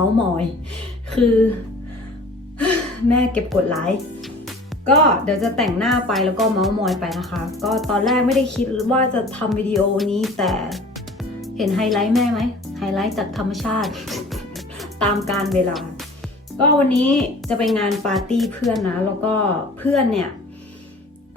มาส์มอย คือ แม่เก็บกดไลค์ก็เดี๋ยวจะแต่งหน้าไปแล้วก็เมาส์มอยไปนะคะ ก็ตอนแรกไม่ได้คิดว่าจะทำวิดีโอนี้แต่เห็นไฮไลท์แม่ไหมไฮไลท์จากธรรมชาติ ตามการเวลา ก็วันนี้จะไปงานปาร์ตี้เพื่อนนะ แล้วก็เพื่อนเนี่ย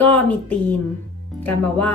ก็มีธีมกันมาว่า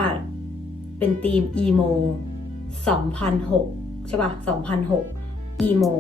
เป็นธีม emo 2006 ใช่ป่ะ2006 emo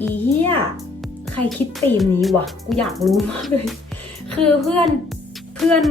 อีเฮียใครคิดธีมนี้วะ กูอยากรู้มากเลย คือเพื่อนเพื่อน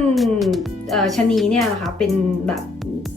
อชะนีเนี่ยนะคะเป็นแบบ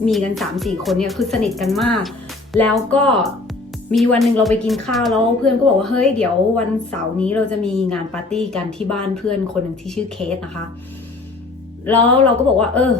มีกัน3-4คนเนี่ยคือสนิทกันมาก แล้วก็มีวันหนึ่งเราไปกินข้าวแล้วเพื่อนก็บอกว่าเฮ้ยเดี๋ยววันเสาร์นี้เราจะมีงานปาร์ตี้กันที่บ้านเพื่อนคนหนึ่งที่ชื่อเคสนะคะ แล้วเราก็บอกว่า เออ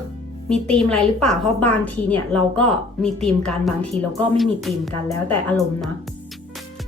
มีธีมอะไรหรือเปล่าเพราะบางทีเนี่ย เราก็มีธีมกันบางทีเราก็ไม่มีธีมกันแล้วแต่อารมณ์นะ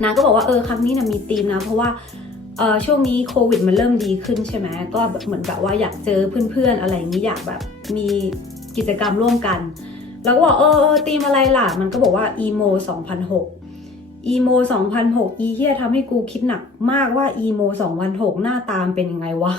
นางก็บอกว่าเออครั้งนี้นะมีธีมนะ เพราะว่าเออช่วงนี้โควิดมันเริ่มดีขึ้นใช่ไหมก็แบบเหมือนแบบว่าอยากเจอเพื่อนๆอะไรอย่างนี้อยากแบบมีกิจกรรมร่วมกัน แล้วก็บอกเออเออธีมอะไรล่ะ มันก็บอกว่า emo 2006 emo 2006 อีเฮียทำให้กูคิดหนักมากว่า emo 2006 หน้าตามเป็นยังไงวะ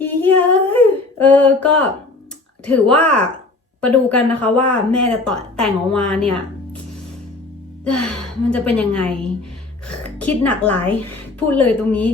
อีเหี้ยเออ ก็ถือว่าประดูกันนะคะว่าแม่จะต่อแต่งออกมาเนี่ย มันจะเป็นยังไง คิดหนักหลาย พูดเลยตรงนี้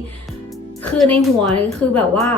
คือในหัวคือแบบว่า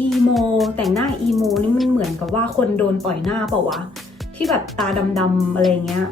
อีโม แต่งหน้าอีโมนี่มันเหมือนกับว่าคนโดนต่อยหน้าเปล่าวะ ที่แบบตาดำๆอะไรเงี้ย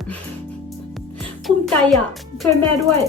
ภูมิใจอะ่ะช่วยแม่ด้วย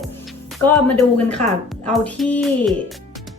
ก็มาดูกันค่ะ เอาที่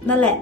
นั่นแหละ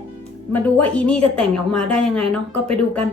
มาดูว่าอีนี่จะแต่งออกมาได้ยังไงเนาะก็ไปดูกัน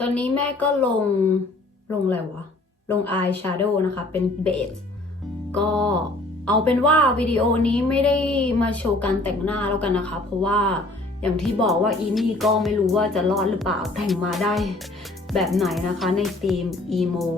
ตอนนี้แม่ก็ลงลงอะไรวะ ลงอายแชโดว์นะคะ เป็นเบส ก็เอาเป็นว่าวิดีโอนี้ไม่ได้มาโชว์การแต่งหน้าแล้วกันนะคะ เพราะว่าอย่างที่บอกว่าอีนี่ก็ไม่รู้ว่าจะรอดหรือเปล่าแต่งมาได้แบบไหนนะคะในธีม emo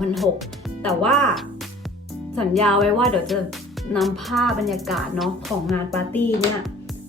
2006 แต่ว่าสัญญาไว้ว่าเดี๋ยวจะนำภาพบรรยากาศเนาะของงานปาร์ตี้เนี่ย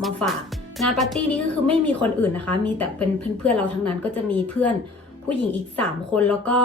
มาฝากงานปาร์ตี้นี้ก็คือไม่มีคนอื่นนะคะ มีแต่เป็นเพื่อนๆเราทั้งนั้นก็จะมีเพื่อนผู้หญิงอีก 3 คนแล้วก็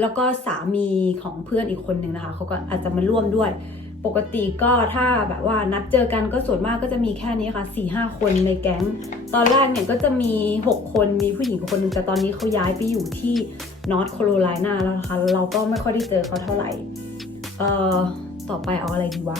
แล้วก็สามีของเพื่อนอีกคนหนึ่งนะคะเขาก็อาจจะมาร่วมด้วย ปกติก็ถ้าแบบว่านัดเจอกันก็ส่วนมากก็จะมีแค่นี้ค่ะ4ี่ห้าคนในแก๊ง ตอนแรกเนี่ยก็จะมี 6 คนมีผู้หญิงคนหนึ่งแต่ตอนนี้เขาย้ายไปอยู่ที่นอร์ทโคโรไลนาแล้วนะคะ เราก็ไม่ค่อยได้เจอเขาเท่าไหร่เอ่อต่อไปเอาอะไรดีวะ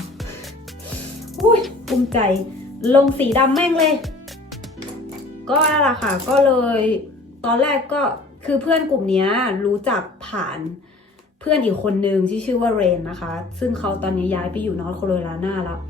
อุ้ยภูมิใจลงสีดำแม่งเลย ก็นั่นแหละค่ะ ก็เลย ตอนแรกก็คือเพื่อนกลุ่มนี้รู้จัก ผ่านเพื่อนอีกคนนึงที่ชื่อว่าเรนนะคะ ซึ่งเขาตอนนี้ย้ายไปอยู่นอร์ทโคโรไลนาแล้ว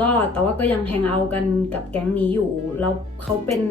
ก็แต่ว่าก็ยังแฮงเอากันกับแก๊งนี้อยู่ แล้วเขาเป็น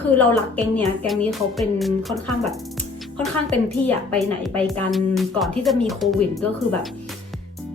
คือเรารักแก๊งเนี้ย แก๊งนี้เขาเป็นค่อนข้างแบบ ค่อนข้างเต็มที่อะไปไหนไปกันก่อนที่จะมีโควิดก็คือแบบ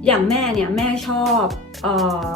อย่างแม่เนี่ยแม่ชอบเออ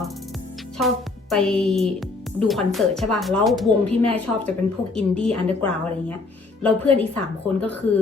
ชอบไปดูคอนเสิร์ตใช่ป่ะ แล้ววงที่แม่ชอบจะเป็นพวกอินดี้อันเดอร์กราวอะไรเงี้ย เราเพื่อนอีกสามคนก็คือ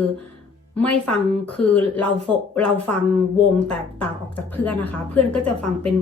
ไม่ฟังคือเราโฟเราฟังวงแตกต่างออกจากเพื่อนนะคะ เพื่อนก็จะฟังเป็น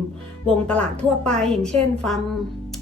วงตลาดทั่วไป อย่างเช่น ฟัง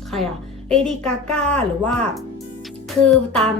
ใครอะเลดี้กาก้าหรือว่าคือตาม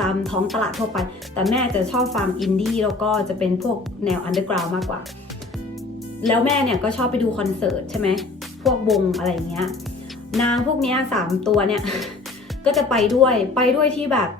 ตามท้องตลาดทั่วไป แต่แม่จะชอบฟังอินดี้แล้วก็จะเป็นพวกแนวอันเดอร์กราวมากกว่า แล้วแม่เนี่ยก็ชอบไปดูคอนเสิร์ตใช่ไหมพวกวงอะไรเงี้ย นางพวกเนี้ยสามตัวเนี่ย ก็จะไปด้วยไปด้วยที่แบบ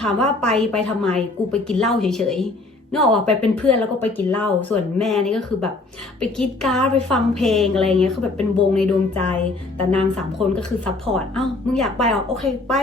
ถามว่าไปไปทำไมกูไปกินเหล้าเฉยๆ นึกออกว่าไปเป็นเพื่อนแล้วก็ไปกินเหล้าส่วนแม่นี่ก็คือแบบไปกีดการ์ดไปฟังเพลงอะไรเงี้ยคือแบบเป็นวงในดวงใจ แต่นางสามคนก็คือซัพพอร์ตอ้าวมึงอยากไปเหรอโอเคไป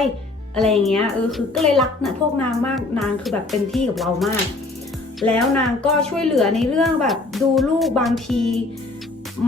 อะไรเงี้ยเออคือก็เลยรักนะพวกนางมากนางคือแบบเป็นที่กับเรามาก แล้วนางก็ช่วยเหลือในเรื่องแบบดูลูกบางที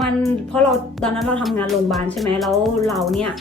มันเพราะเราตอนนั้นเราทำงานโรงพยาบาลใช่ไหมแล้วเราเนี่ย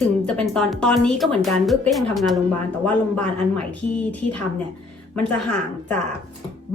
ถึงจะเป็นตอนตอนนี้ก็เหมือนกันก็ยังทำงานโรงพยาบาลแต่ว่าโรงพยาบาลอันใหม่ที่ที่ทำเนี่ย มันจะห่างจาก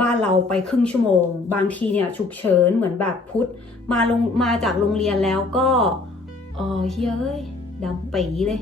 บ้านเราไปครึ่งชั่วโมง บางทีเนี่ยฉุกเฉินเหมือนแบบพุทธมาลงมาจากโรงเรียนแล้วก็เออเฮ้ยดำปีเลย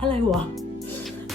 อะไรวะ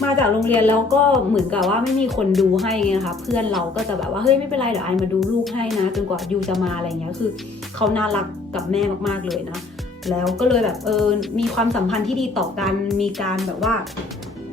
มาจากโรงเรียนแล้วก็เหมือนกับว่าไม่มีคนดูให้ไงคะเพื่อนเราก็จะแบบว่าเฮ้ยไม่เป็นไรเดี๋ยวไอมาดูลูกให้นะ จนกว่ายูจะมาอะไรเงี้ยคือเขาน่ารักกับแม่มากๆเลยนะ แล้วก็เลยแบบเออมีความสัมพันธ์ที่ดีต่อกันมีการแบบว่า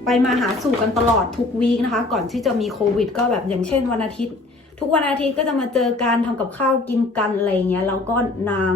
ไปมาหาสู่กันตลอดทุกวีคนะคะ ก่อนที่จะมีโควิด ก็แบบอย่างเช่นวันอาทิตย์ ทุกวันอาทิตย์ก็จะมาเจอกันทำกับข้าวกินกันอะไรเงี้ยแล้วก็นาง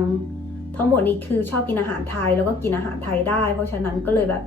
ทั้งหมดนี้คือชอบกินอาหารไทยแล้วก็กินอาหารไทยได้ เพราะฉะนั้นก็เลยแบบ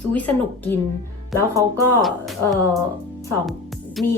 ซุยสนุกกิน แล้วเขาก็เออสองมี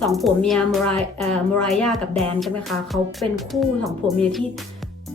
สองผัวเมียมรายเอ่อมรายากับแดนใช่ไหมคะเขาเป็นคู่สองผัวเมียที่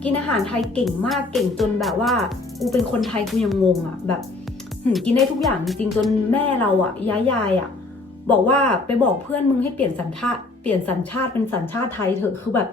กินอาหารไทยเก่งมากเก่งจนแบบว่า กูเป็นคนไทยกูยังงงอะ่ะแบบ กินได้ทุกอย่างจริงๆจนแม่เราอะ่ะย้ายยายอะ่ะบอกว่าไปบอกเพื่อนมึงให้เปลี่ยนสัญชาติ เปลี่ยนสัญชาติเป็นสัญชาติไทยเถอะคือแบบ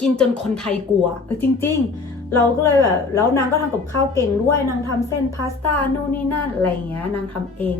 กินจนคนไทยกลัวเออจริง ๆ เราก็เลยแบบแล้วนางก็ทำกับข้าวเก่งด้วยนางทำเส้นพาสต้านู่นนี่นั่นอะไรเงี้ยนางทำเอง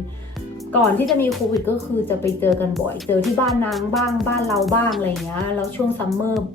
ก่อนที่จะมีโควิดก็คือจะไปเจอกันบ่อย เจอที่บ้านนางบ้างบ้านเราบ้างอะไรเงี้ยแล้วช่วงซัมเมอร์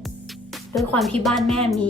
ด้วยความที่บ้านแม่มี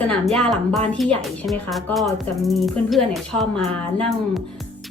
สนามหญ้าหลังบ้านที่ใหญ่ใช่ไหมคะ ก็จะมีเพื่อนๆเนี่ยชอบมานั่ง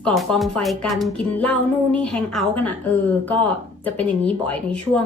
ก่อกองไฟกันกินเหล้านู่นนี่แฮงเอาท์กันอะเออ ก็จะเป็นอย่างนี้บ่อยในช่วง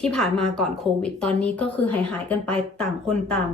ที่ผ่านมาก่อนโควิด ตอนนี้ก็คือหายหายๆกันไปต่างคนต่าง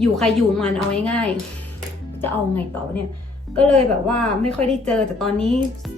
อยู่ใครอยู่มันเอาง่ายๆจะเอาไงต่อเนี่ย ก็เลยแบบว่าไม่ค่อยได้เจอ แต่ตอนนี้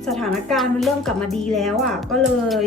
สถานการณ์มันเริ่มกลับมาดีแล้วอะ่ะ ก็เลย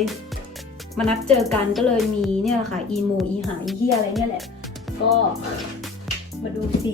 มานัดเจอกันก็เลยมีเนี่ยแหละค่ะอีโมอีหาอีเฮียอะไรเนี่ยแหละ ก็มาดูสิ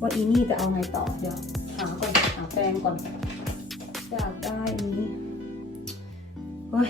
ว่าอีนี่จะเอาไงต่อเดี๋ยวหาก่อนหาแปรงก่อนอยากได้อันนี้เฮ้ย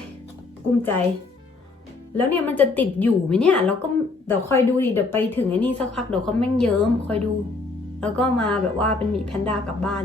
กุ้มใจ แล้วเนี่ยมันจะติดอยู่ไหมเนี่ยแล้วก็เดี๋ยวคอยดูดิเดี๋ยวไปถึงไอ้นี่สักพักเดี๋ยวเขาแม่งเยิ้มคอยดู แล้วก็มาแบบว่าเป็นหมีแพนด้ากลับบ้าน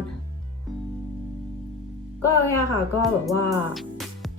ก็เนี่ยค่ะ ก็แบบว่า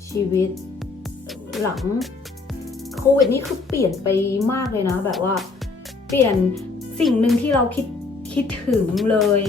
ชีวิตหลังโควิดนี่คือเปลี่ยนไปมากเลยนะ แบบว่า เปลี่ยนสิ่งหนึ่งที่เราคิดคิดถึงเลย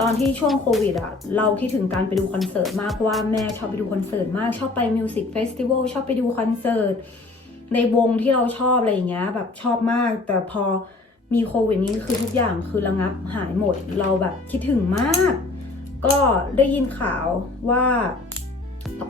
ตอนที่ช่วงโควิดอะเราคิดถึงการไปดูคอนเสิร์ตมากเพราะว่าแม่ชอบไปดูคอนเสิร์ตมากชอบไปมิวสิกเฟสติวัลชอบไปดูคอนเสิร์ตในวงที่เราชอบอะไรอย่างเงี้ยแบบชอบมาก แต่พอมีโควิดนี้คือทุกอย่างคือระงับหายหมดเราแบบคิดถึงมาก ก็ได้ยินข่าวว่า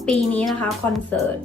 ปีนี้นะคะคอนเสิร์ต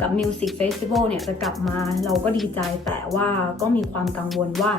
กับมิวสิกเฟสติวัลเนี่ยจะกลับมาเราก็ดีใจแต่ว่าก็มีความกังวลว่า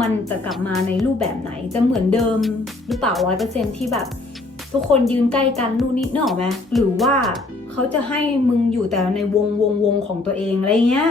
มันจะกลับมาในรูปแบบไหน จะเหมือนเดิมหรือเปล่าร้อยเปอร์เซ็นที่แบบ ทุกคนยืนใกล้กันนู่นนี่นึกออกไหมหรือว่าเขาจะให้มึงอยู่แต่ในวงวงวงของตัวเองอะไรเงี้ย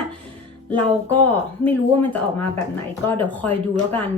เราก็ไม่รู้ว่ามันจะออกมาแบบไหน ก็เดี๋ยวคอยดูแล้วกัน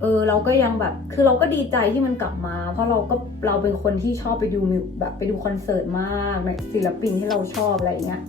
เออเราก็ยังแบบคือเราก็ดีใจที่มันกลับมา เพราะเราก็เราเป็นคนที่ชอบไปดูมิวแบบไปดูคอนเสิร์ตมากในศิลปินที่เราชอบอะไรเงี้ย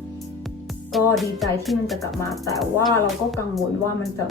ก็ดีใจที่มันจะกลับมา แต่ว่าเราก็กังวลว่ามันจะ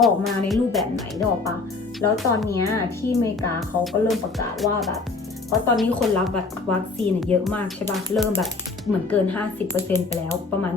ออกมาในรูปแบบไหนนึกอกปะแล้วตอนเนี้ยที่อเมริกาเขาก็เริ่มประกาศว่าแบบ เพราะตอนนี้คนรับวัคซีนเยเยอะมากใช่ปะเริ่มแบบเหมือนเกิน 50%ไปแล้วประมาณ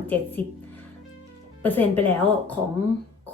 70%ไปแล้วของ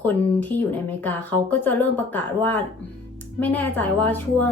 คนที่อยู่ในอเมริกาเขาก็จะเริ่มประกาศว่า ไม่แน่ใจว่าช่วง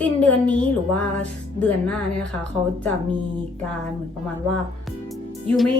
สิ้นเดือนนี้หรือว่าเดือนหน้าเนี่ยนะคะเขาจะมีการเหมือนประมาณว่ายูไม่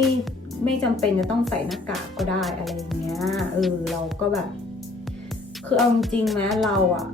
ไม่จำเป็นจะต้องใส่หน้ากากก็ได้อะไรอย่างเงี้ยเออเราก็แบบ คือเอาจริงๆนะเราอะ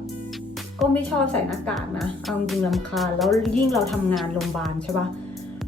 ก็ไม่ชอบใส่หน้ากากนะเอาจริงลำคาญแล้วยิ่งเราทำงานโรงพยาบาลใช่ปะ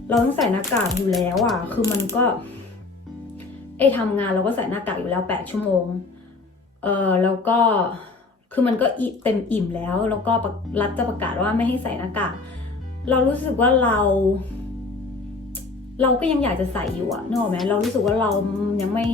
เราต้องใส่หน้ากากอยู่แล้วอะคือมันก็ เอทำงานเราก็ใส่หน้ากากอยู่แล้วแปดชั่วโมง เออแล้วก็คือมันก็อิเต็มอิ่มแล้ว แล้วก็รัฐจะประกาศว่าไม่ให้ใส่หน้ากากเรารู้สึกว่าเรา เราก็ยังอยากจะใส่อยู่อะนึกออกไหมเรารู้สึกว่าเรายังไม่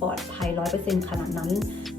ปลอดภัยร้อยเปอร์เซ็นขนาดนั้น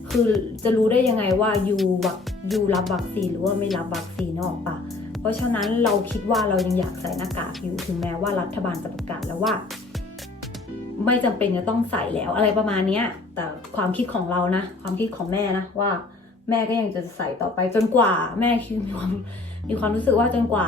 คือจะรู้ได้ยังไงว่ายูวัคยูรับวัคซีนหรือว่าไม่รับวัคซีนนึกออกปะเพราะฉะนั้นเราคิดว่าเรายังอยากใส่หน้ากากอยู่ถึงแม้ว่ารัฐบาลจะประกาศแล้วว่า ไม่จำเป็นจะต้องใส่แล้วอะไรประมาณเนี้ย แต่ความคิดของเรานะ ความคิดของแม่นะว่า แม่ก็ยังจะใส่ต่อไปจนกว่า แม่คือมีความมีความรู้สึกว่าจนกว่า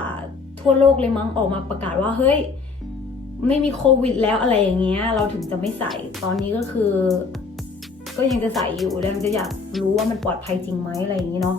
ทั่วโลกเลยมั้งออกมาประกาศว่าเฮ้ยไม่มีโควิดแล้วอะไรอย่างเงี้ย เราถึงจะไม่ใส่ตอนนี้ก็คือ ก็ยังจะใส่อยู่แล้วจะอยากรู้ว่ามันปลอดภัยจริงไหมอะไรอย่างเงี้เนาะ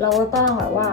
เราก็ต้องแบบว่า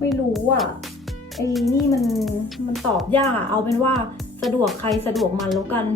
ไม่รู้อะไอ้นี่มันมันตอบยากอะเอาเป็นว่า สะดวกใครสะดวกมันแล้วกัน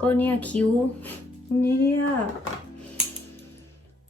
ก็เนี่ยคิ้วเนี่ย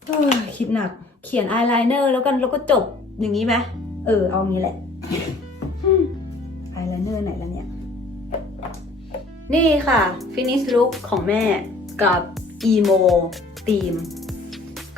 เอ้ยคิดหนัก เขียนอายไลเนอร์แล้วกันแล้วก็จบอย่างนี้ไหมเออ เอางี้แหละอายไลเนอร์ไหนละเนี่ย นี่ค่ะ finish look ของแม่กับ emo ธีม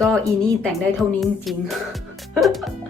ก็อีนี่แต่งได้เท่านี้จริงๆ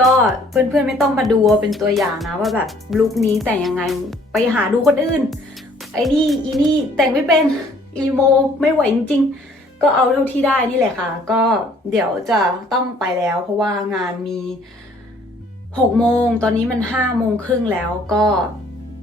ก็เพื่อนๆไม่ต้องมาดูเป็นตัวอย่างนะว่าแบบลุคนี้แต่งยังไงไปหาดูคนอื่น ไอ้นี่อีนี่แต่งไม่เป็นอีโมไม่ไหวจริงๆ ก็เอาเท่าที่ได้นี่แหละค่ะ ก็เดี๋ยวจะต้องไปแล้ว เพราะว่างานมีหกโมงตอนนี้มันห้าโมงครึ่งแล้วก็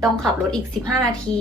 ต้องขับรถอีก15นาที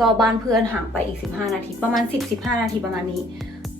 ก็บ้านเพื่อนห่างไปอีก15นาที ประมาณ10-15นาทีประมาณนี้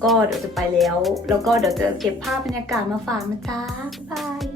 ก็เดี๋ยวจะไปแล้ว แล้วก็เดี๋ยวจะเก็บภาพบรรยากาศมาฝากนะจ๊ะบ๊าบาย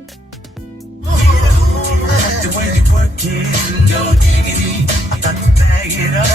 the way you work it, no diggity. I got to bag it up.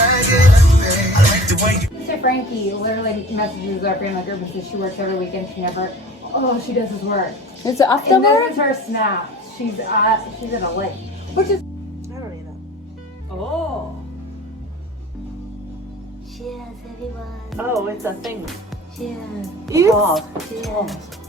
I like the way you Sister Frankie literally messages every in the group and says she works every weekend. She never. Oh, she does his work. It's after And this is her snap. She's uh, she's in a lake, which is. I don't need that. Oh. Cheers everyone Oh, it's a thing. Cheers Oh, Cheers Ah,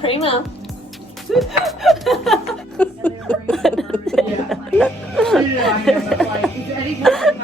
Prima.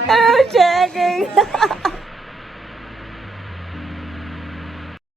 oh, tagging.